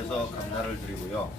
주셔서 감사를 드리고요.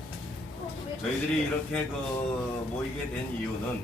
저희들이 이렇게 그 모이게 된 이유는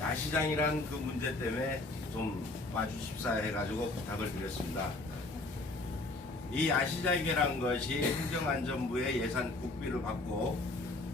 야시장이란 그 문제 때문에 좀 와주십사 해가지고 부탁을 드렸습니다. 이 야시장이라는 것이 행정안전부의 예산 국비를 받고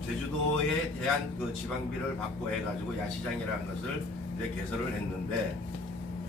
제주도에 대한 그 지방비를 받고 해가지고 야시장이라는 것을 이제 개설을 했는데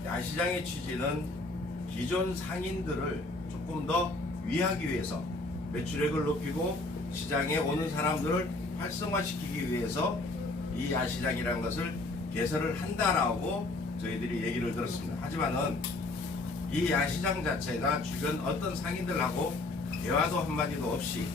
야시장의 취지는 기존 상인들을 조금 더 위하기 위해서 매출액을 높이고 시장에 오는 사람들을 활성화시키기 위해서 이 야시장이라는 것을 개설을 한다라고 저희들이 얘기를 들었습니다. 하지만은 이 야시장 자체가 주변 어떤 상인들하고 대화도 한마디도 없이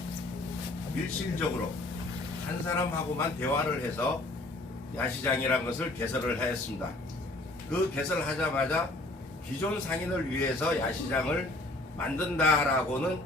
밀실적으로 한 사람하고만 대화를 해서 야시장이라는 것을 개설을 하였습니다. 그 개설하자마자 기존 상인을 위해서 야시장을 만든다라고는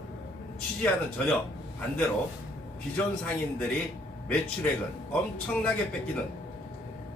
취지와는 전혀 반대로 기존 상인들이 매출액을 엄청나게 뺏기는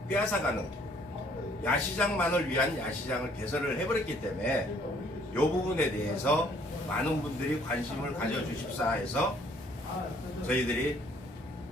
빼앗아가는 야시장만을 위한 야시장을 개설을 해버렸기 때문에 이 부분에 대해서 많은 분들이 관심을 가져주십사 해서 저희들이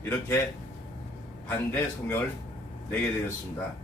이렇게 반대 성명을 내게 되었습니다.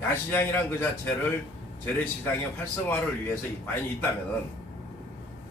야시장이란 그 자체를 재래시장의 활성화를 위해서 과연 있다면은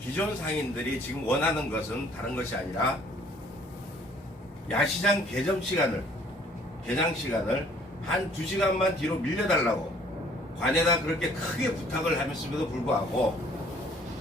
기존 상인들이 지금 원하는 것은 다른 것이 아니라 야시장 개점 시간을 개장 시간을 한 두 시간만 뒤로 밀려달라고 관에다 그렇게 크게 부탁을 하면서도 불구하고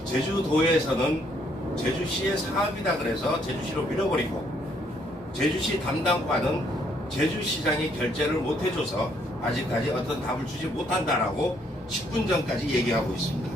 제주도에서는 제주시의 사업이다 그래서 제주시로 밀어버리고 제주시 담당과는 제주시장이 결제를 못 해줘서 아직까지 어떤 답을 주지 못한다라고 10분 전까지 얘기하고 있습니다.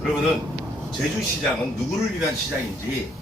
그러면은 제주시장은 누구를 위한 시장인지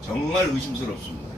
정말 의심스럽습니다.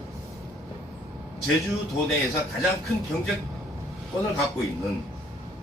제주도 내에서 가장 큰 경제권을 갖고 있는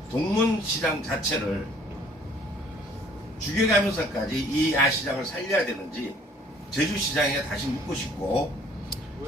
동문시장 자체를 죽여가면서까지 이 야시장을 살려야 되는지 제주시장에 다시 묻고 싶고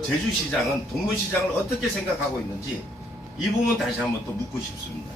제주시장은 동문시장을 어떻게 생각하고 있는지 이 부분 다시 한번 또 묻고 싶습니다.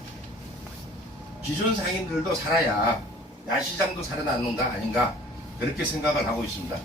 기존 상인들도 살아야 야시장도 살아나는가 아닌가 그렇게 생각을 하고 있습니다.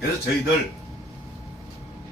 그래서 저희들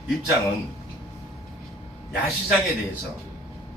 입장은 야시장에 대해서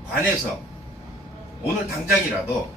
관해서 오늘 당장이라도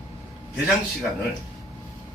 개장 시간을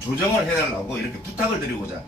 조정을 해달라고 이렇게 부탁을 드리고자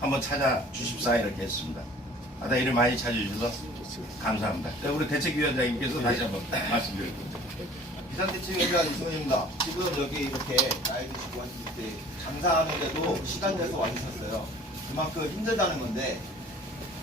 한번 찾아주십사 이렇게 했습니다. 아다 이를 많이 찾아주셔서 감사합니다. 네, 우리 대책위원장님께서 다시 한번 말씀드립니다. 비상대책에 대한 이승훈입니다. 지금 여기 이렇게 나이 드시고 하실 때 장사하는데도 시간 내서 와주셨어요. 그만큼 힘들다는 건데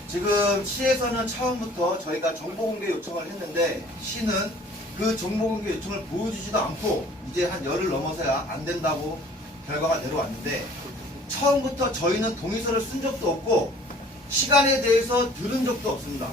지금 시에서는 처음부터 저희가 정보공개 요청을 했는데 시는 그 정보공개 요청을 보여주지도 않고 이제 한 열을 넘어서야 안 된다고 결과가 내려왔는데 처음부터 저희는 동의서를 쓴 적도 없고 시간에 대해서 들은 적도 없습니다.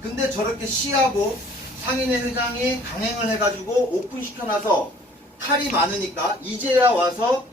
근데 저렇게 시하고 상인회 회장이 강행을 해가지고 오픈시켜놔서 탈이 많으니까 이제야 와서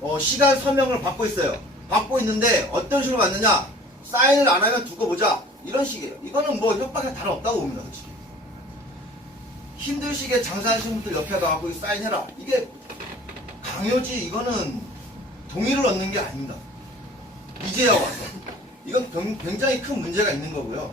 어, 시간 서명을 받고 있어요. 받고 있는데 어떤 식으로 받느냐? 사인을 안 하면 두고 보자. 이런 식이에요. 이거는 뭐 협박에 다름없다고 봅니다. 솔직히. 힘드시게 장사하시는 분들 옆에 가고 사인해라. 이게 강요지 이거는 동의를 얻는 게 아닙니다. 이제야 와서. 이건 병- 굉장히 큰 문제가 있는 거고요.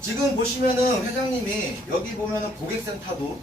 지금 보시면은 회장님이 여기 보면은 고객센터도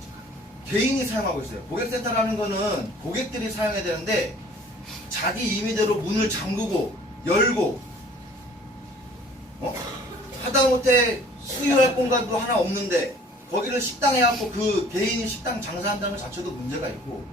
개인이 사용하고 있어요. 고객센터라는 거는 고객들이 사용해야 되는데 자기 임의대로 문을 잠그고 열고 어? 하다못해 수유할 공간도 하나 없는데 거기를 식당 해갖고 그 개인이 식당 장사한다는 것 자체도 문제가 있고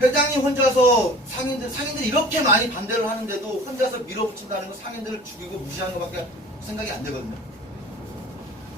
회장님 혼자서 상인들 상인들이 이렇게 많이 반대를 하는데도 혼자서 밀어붙인다는 거 상인들을 죽이고 무시하는 것밖에 생각이 안 되거든요.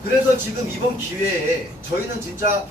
그래서 지금 이번 기회에 저희는 진짜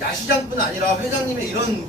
야시장뿐 아니라 회장님의 이런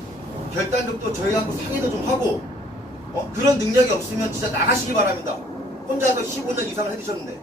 결단력도 저희하고 상의도 좀 하고 어? 그런 능력이 없으면 진짜 나가시기 바랍니다. 혼자서 15년 이상을 해주셨는데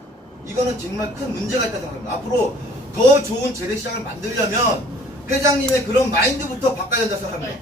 이거는 정말 큰 문제가 있다고 생각합니다. 앞으로 더 좋은 재래시장을 만들려면 회장님의 그런 마인드부터 바꿔야 된다고 생각합니다.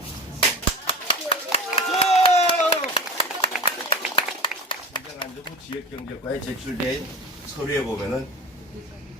행정안전부 지역경제과에 제출된 서류에 보면은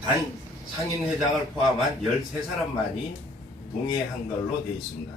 단 상인 회장을 포함한 13사람만이 동의한 걸로 되어 있습니다.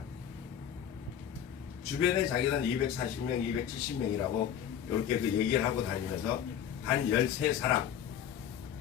주변에 자기는 240명, 270명이라고 이렇게 그 얘기를 하고 다니면서 단 13사람에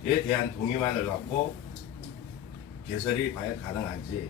대한 동의만을 갖고 개설이 과연 가능한지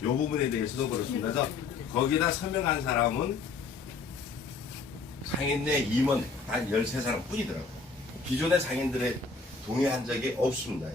이 부분에 대해서도 그렇습니다. 그래서 거기다 서명한 사람은 상인 내 임원 단 13사람 뿐이더라고요. 기존의 상인들의 동의한 적이 없습니다.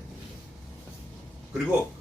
그리고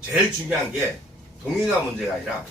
제일 중요한 게 동의가 문제가 아니라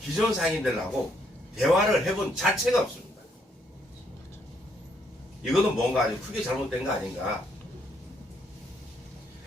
기존 상인들하고 대화를 해본 자체가 없습니다. 이거는 뭔가 아주 크게 잘못된 거 아닌가.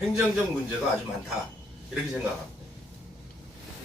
행정적 문제도 아주 많다. 이렇게 생각합니다.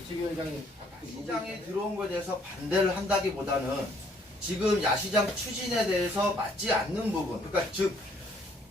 지위원장님 시장에 들어온 것에 대해서 반대를 한다기보다는 지금 야시장 추진에 대해서 맞지 않는 부분 그러니까 즉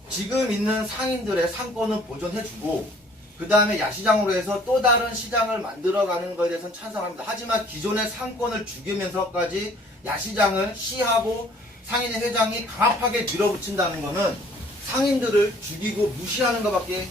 지금 있는 상인들의 상권은 보존해주고 그 다음에 야시장으로 해서 또 다른 시장을 만들어가는 것에 대해서는 찬성합니다. 하지만 기존의 상권을 죽이면서까지 야시장을 시하고 상인의 회장이 강압하게 밀어붙인다는 것은 상인들을 죽이고 무시하는 것밖에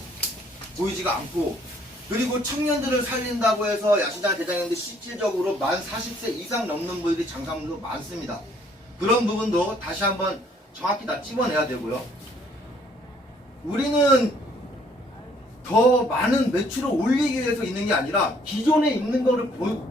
보이지가 않고 그리고 청년들을 살린다고 해서 야시장 대장했는데 실질적으로 만 40세 이상 넘는 분들이 장사분도 많습니다. 그런 부분도 다시 한번 정확히 다 집어내야 되고요. 우리는 더 많은 매출을 올리기 위해서 있는 게 아니라 기존에 있는 거를 보,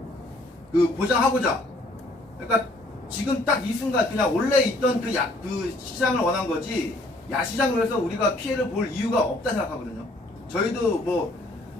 그 보장하고자 그러니까 지금 딱 이 순간 그냥 원래 있던 그, 야, 그 시장을 원한 거지 야시장으로 해서 우리가 피해를 볼 이유가 없다 생각하거든요. 저희도 뭐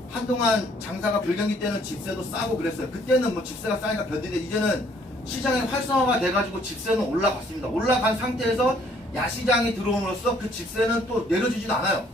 한동안 장사가 불경기 때는 집세도 싸고 그랬어요. 그때는 뭐 집세가 싸니까 견디는데 이제는 시장이 활성화가 돼가지고 집세는 올라갔습니다. 올라간 상태에서 야시장이 들어옴으로써 그 집세는 또 내려주지도 않아요.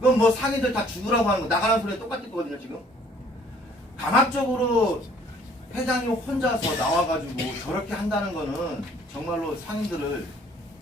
그럼 뭐 상인들 다 죽으라고 하는 거 나가는 소리 똑같을 거거든요 지금. 강압적으로 회장님 혼자서 나와가지고 저렇게 한다는 거는 정말로 상인들을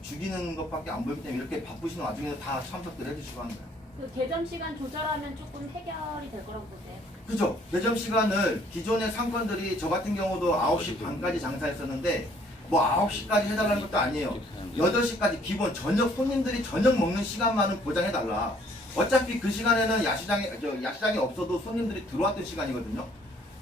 죽이는 것밖에 안 보이기 때문에 이렇게 바쁘신 와중에 다 참석들 해주시고 하는 거예요. 그 개점 시간 조절하면 조금 해결이 될 거라고 보세요. 그죠. 매점 시간을 기존의 상권들이 저 같은 경우도 9시 반까지 장사했었는데 뭐 9시까지 해달라는 것도 아니에요. 8시까지 기본 저녁 손님들이 저녁 먹는 시간만은 보장해달라. 어차피 그 시간에는 야시장에, 저 야시장이 없어도 손님들이 들어왔던 시간이거든요.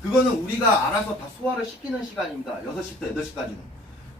그거는 우리가 알아서 다 소화를 시키는 시간입니다. 6시부터 8시까지는.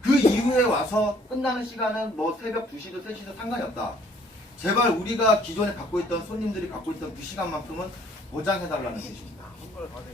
그 이후에 와서 끝나는 시간은 뭐 새벽 2시도 3시도 상관이 없다. 제발 우리가 기존에 갖고 있던 손님들이 갖고 있던 그 시간만큼은 보장해달라는 뜻입니다.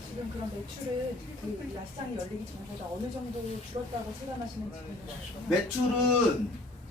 지금 그런 매출은 그 야시장이 열리기 전보다 어느 정도 줄었다고 체감하시는지 궁금해요. 매출은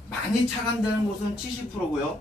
많이 차감되는 곳은 70%고요.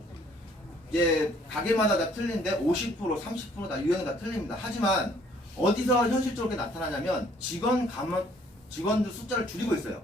이제 가게마다 다 틀린데 50%, 30%다 유형이 다 틀립니다. 하지만 어디서 현실적으로 나타나냐면 직원 감원 직원들 숫자를 줄이고 있어요.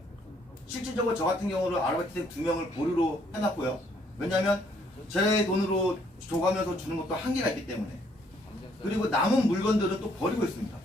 실질적으로 저 같은 경우는 아르바이트생 두 명을 보류로 해놨고요. 왜냐하면 제 돈으로 줘가면서 주는 것도 한계가 있기 때문에. 그리고 남은 물건들은 또 버리고 있습니다.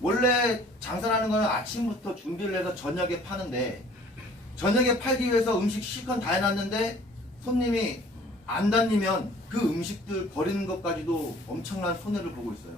원래 장사라는 거는 아침부터 준비를 해서 저녁에 파는데 저녁에 팔기 위해서 음식 실컷 다 해놨는데 손님이 안 다니면 그 음식들 버리는 것까지도 엄청난 손해를 보고 있어요.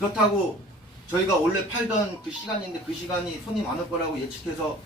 그렇다고 저희가 원래 팔던 그 시간인데 그 시간이 손님 안 올 거라고 예측해서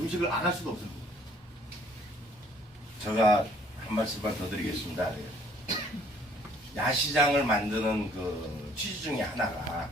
음식을 안 할 수도 없습니다. 제가 한 말씀만 더 드리겠습니다. 야시장을 만드는 그 취지 중에 하나가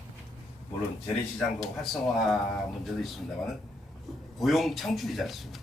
물론 재래시장 그 활성화 문제도 있습니다만 고용 창출이지 않습니까?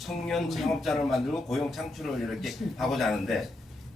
청년 창업자를 만들고 고용 창출을 이렇게 하고자 하는데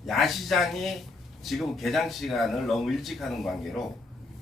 야시장이 지금 개장 시간을 너무 일찍 하는 관계로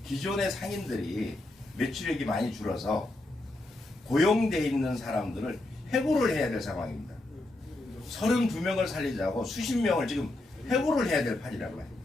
기존의 상인들이 매출액이 많이 줄어서 고용돼 있는 사람들을 해고를 해야 될 상황입니다. 32명을 살리자고 수십 명을 지금 해고를 해야 될 판이란 말이에요.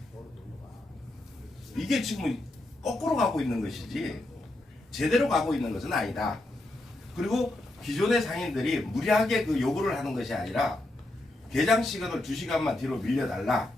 이게 지금 거꾸로 가고 있는 것이지 제대로 가고 있는 것은 아니다. 그리고 기존의 상인들이 무리하게 그 요구를 하는 것이 아니라 개장 시간을 2시간만 뒤로 밀려달라.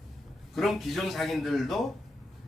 그럼 기존 상인들도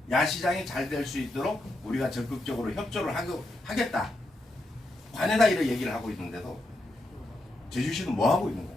야시장이 잘 될 수 있도록 우리가 적극적으로 협조를 하겠다. 관에다 이런 얘기를 하고 있는데도 제주시는 뭐 하고 있는 거야?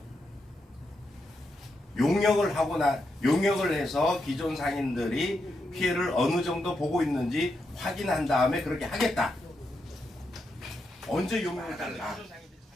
용역을 하고 나 용역을 해서 기존 상인들이 피해를 어느 정도 보고 있는지 확인한 다음에 그렇게 하겠다. 언제 용역을 달라?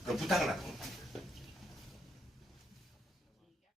그 부탁을 거야.